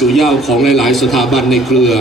สู่เย้าของหลายๆ สถาบันในเครือ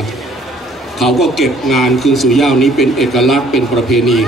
เขาก็เก็บงานคืนสู่เย้านี้เป็นเอกลักษณ์เป็นประเพณี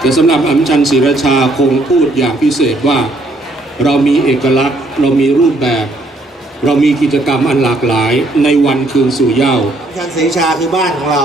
แต่สำหรับอัมชันศรีราชาคงพูดอย่างพิเศษว่า เรามีเอกลักษณ์ เรามีรูปแบบ เรามีกิจกรรมอันหลากหลายในวันคืนสู่เย้าชันศรีชาคือบ้านของเรา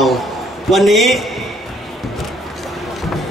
วันนี้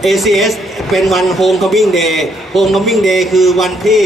ACS เป็นวัน Homecoming Day Homecoming Day คือวันที่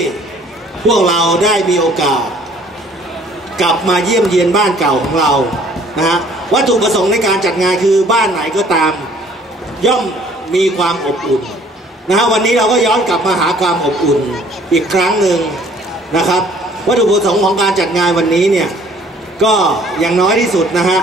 พวกเราได้มีโอกาส กลับมาเยี่ยมเยียนบ้านเก่าของเรานะฮะวัตถุประสงค์ในการจัดงานคือบ้านไหนก็ตาม ย่อมมีความอบอุ่นนะฮะวันนี้เราก็ย้อนกลับมาหาความอบอุ่นอีกครั้งหนึ่งนะครับ วัตถุประสงค์ของการจัดงานวันนี้เนี่ยก็อย่างน้อยที่สุดนะฮะ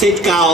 สิทธิ์เก่า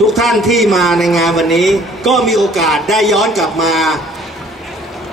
ทุกท่านที่มาในงานวันนี้ ก็มีโอกาสได้ย้อนกลับมา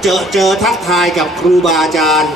เจอเจอทักทายกับครูบาอาจารย์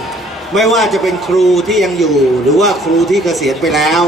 ไม่ว่าจะเป็นครูที่ยังอยู่ หรือว่าครูที่เกษียณไปแล้ว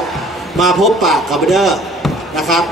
มาพบปะกับเดอร์นะครับ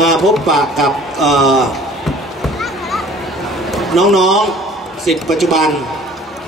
มาพบปะกับเอ่อน้องๆสิทธิ์ปัจจุบัน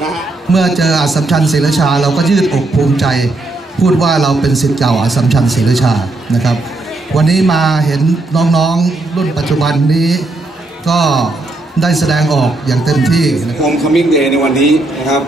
นะฮะเมื่อเจออัสสัมชัญศรีราชา เราก็ยืดอกภูมิใจ พูดว่าเราเป็นสิทธิ์เก่าอัสสัมชัญศรีราชานะครับ วันนี้มาเห็นน้องๆรุ่นปัจจุบันนี้ก็ได้แสดงออกอย่างเต็มที่นะครับโฮมคัมมิ่งเดย์ในวันนี้นะครับ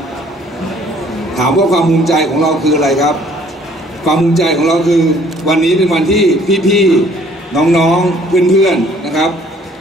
ถามว่าความภูมิใจของเราคืออะไรครับ ความภูมิใจของเราคือวันนี้เป็นวันที่พี่ๆน้องๆเพื่อนๆนะครับ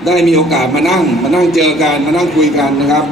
ได้มีโอกาสมานั่ง มานั่งเจอกันมานั่งคุยกันนะครับ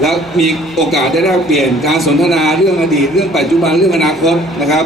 แล้วมีโอกาสได้แลกเปลี่ยนการสนทนาเรื่องอดีตเรื่องปัจจุบันเรื่องอนาคตนะครับ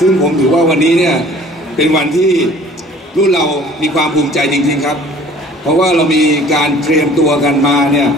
ซึ่งผมถือว่าวันนี้เนี่ยเป็นวันที่รุ่นเรามีความภูมิใจจริง ๆครับ เพราะว่าเรามีการเตรียมตัวกันมาเนี่ย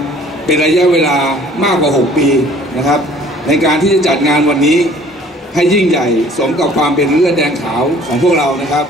เป็นระยะเวลามากกว่า 6 ปีนะครับ ในการที่จะจัดงานวันนี้ให้ยิ่งใหญ่สมกับความเป็นเลือดแดงขาวของพวกเรานะครับ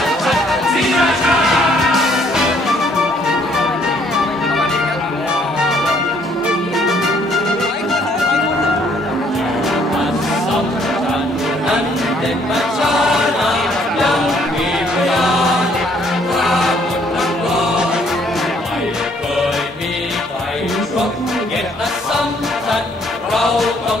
เราต้องช่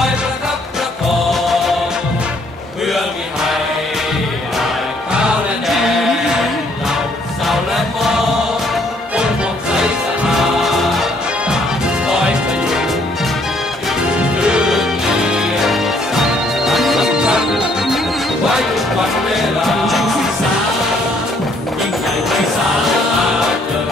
ำ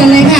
เรียนเชิญเลยค่ะ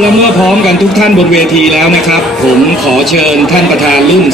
และเมื่อพร้อมกันทุกท่านบนเวทีแล้วนะครับ ผมขอเชิญท่านประธานรุ่น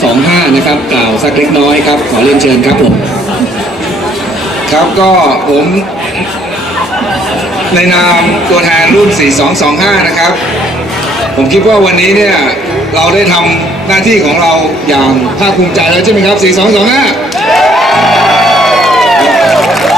4225 นะครับ กล่าวสักเล็กน้อยครับ ขอเรียนเชิญครับผม ครับก็ผมในนามตัวแทนรุ่น 4225 นะครับ ผมคิดว่าวันนี้เนี่ยเราได้ทำหน้าที่ของเราอย่างภาคภูมิใจแล้วใช่ไหมครับ 4225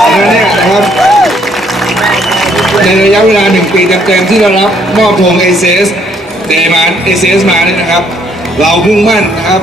ดังนั้นเนี่ยนะครับ ในระยะเวลาหนึ่งปีเต็มๆที่เรารับมอบธง ACS เดมา ACS มาเนี่ยนะครับ เรามุ่งมั่นนะครับ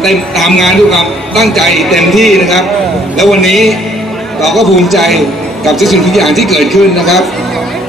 เต็มทำงานด้วยความตั้งใจเต็มที่นะครับ แล้ววันนี้เราก็ภูมิใจกับทุกสิ่งทุกอย่างที่เกิดขึ้นนะครับ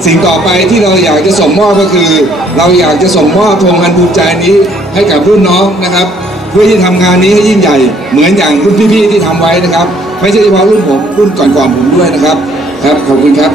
สิ่งต่อไปที่เราอยากจะส่งมอบก็คือ เราอยากจะส่งมอบธงอันภูมิใจนี้ให้กับรุ่นน้องนะครับเพื่อที่ทำงานนี้ให้ยิ่งใหญ่ เหมือนอย่างรุ่นพี่ๆที่ทำไว้นะครับ ไม่ใช่เฉพาะรุ่นผมรุ่นก่อนๆผมด้วยนะครับ ครับขอบคุณครับ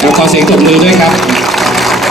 ครับขอเสียงตบมือด้วยครับ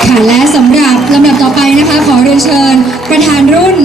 ค่ะและสำหรับลำดับต่อไปนะคะ ขอเรียนเชิญ ประธานรุ่น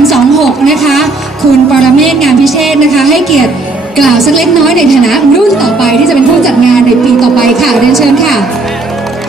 4326 นะคะ คุณปรเมศงานพิเชษนะคะ ให้เกียรติกล่าวสักเล็กน้อยในฐานะรุ่นต่อไปที่จะเป็นผู้จัดงานในปีต่อไปค่ะเรียนเชิญค่ะ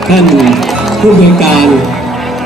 ท่านผู้บริการ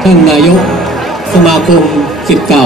ท่านนายก สมาคมสิทธิ์เก่า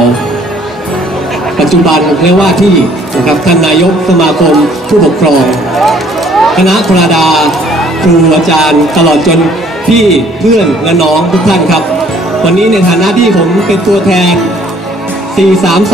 ปัจจุบันและว่าที่นะครับท่านนายกสมาคมผู้ปกครอง คณะคราดา ครูอาจารย์ ตลอดจนพี่เพื่อนและน้องทุกท่านครับ วันนี้ในฐานะที่ผมเป็นตัวแทน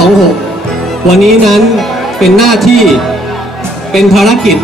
4326 วันนี้นั้นเป็นหน้าที่เป็นภารกิจ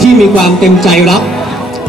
ที่มีความเต็มใจรับ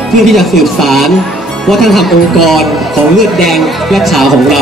เพื่อที่จะสืบสารวัฒนธรรมองค์กรของเลือดแดงและขาวของเรา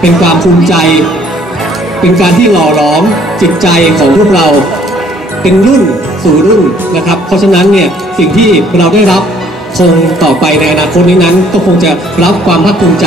เป็นความภูมิใจ เป็นการที่หล่อหลอมจิตใจของพวกเรา เป็นรุ่นสู่รุ่นนะครับ เพราะฉะนั้นเนี่ยสิ่งที่เราได้รับ คงต่อไปในอนาคตนี้นั้น ก็คงจะรับความภาคภูมิใจ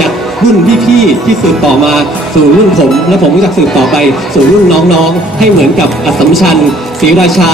จากรุ่นพี่ๆที่สืบต่อมาสู่รุ่นผม และผมก็จะสืบต่อไปสู่รุ่นน้องๆ ให้เหมือนกับอัสมชัญศรีราชา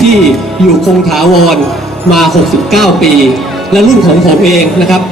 ที่อยู่คงถาวรมา 69 ปี และรุ่นของผมเองนะครับ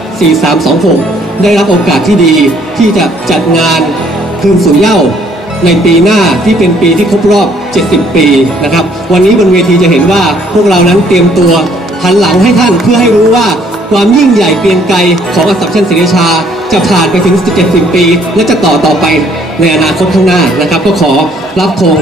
4326 ได้รับโอกาสที่ดีที่จะจัดงานคืนสู่เย้าในปีหน้าที่เป็นปีที่ครบรอบ 70 ปีนะครับ วันนี้บนเวทีจะเห็นว่าพวกเรานั้นเตรียมตัว หันหลังให้ท่านเพื่อให้รู้ว่าความยิ่งใหญ่เปรียงไกลของอัสสัมชัญศรีราชา จะผ่านไปถึง70ปี และจะต่อต่อไปในอนาคตข้างหน้านะครับ ก็ขอรับธง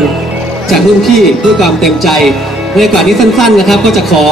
จากรุ่นพี่ด้วยความเต็มใจในโอกาสนี้สั้นๆนะครับ ก็จะขอ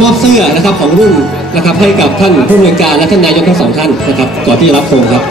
มอบเสื้อนะครับของรุ่นนะครับให้กับท่านผู้อำนวยการและท่านนายกทั้งสองท่านนะครับก่อนที่จะรับธงครับ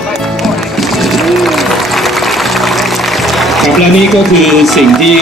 ครับและนี่ก็คือสิ่งที่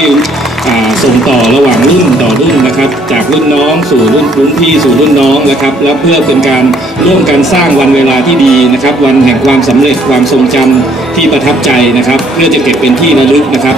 ส่งต่อระหว่างรุ่นต่อรุ่นนะครับ จากรุ่นน้องสู่รุ่นรุ่นพี่สู่รุ่นน้องนะครับ และเพื่อเป็นการร่วมกันสร้างวันเวลาที่ดีนะครับ วันแห่งความสำเร็จความทรงจำที่ประทับใจนะครับ เพื่อจะเก็บเป็นที่ระลึกนะครับ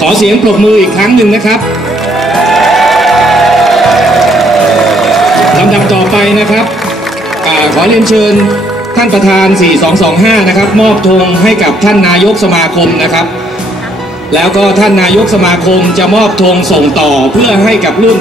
ขอเสียงปรบมืออีกครั้งหนึ่งนะครับลำดับต่อไปนะครับอขอเรียนเชิญท่านประธาน 4225 นะครับ มอบธงให้กับท่านนายกสมาคมนะครับ แล้วก็ท่านนายกสมาคมจะมอบธงส่งต่อเพื่อให้กับรุ่น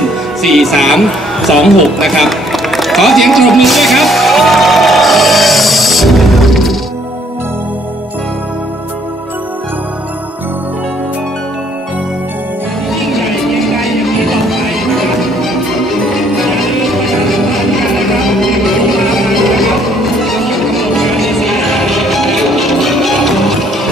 4326 นะครับ ขอเสียงตบมือด้วยครับ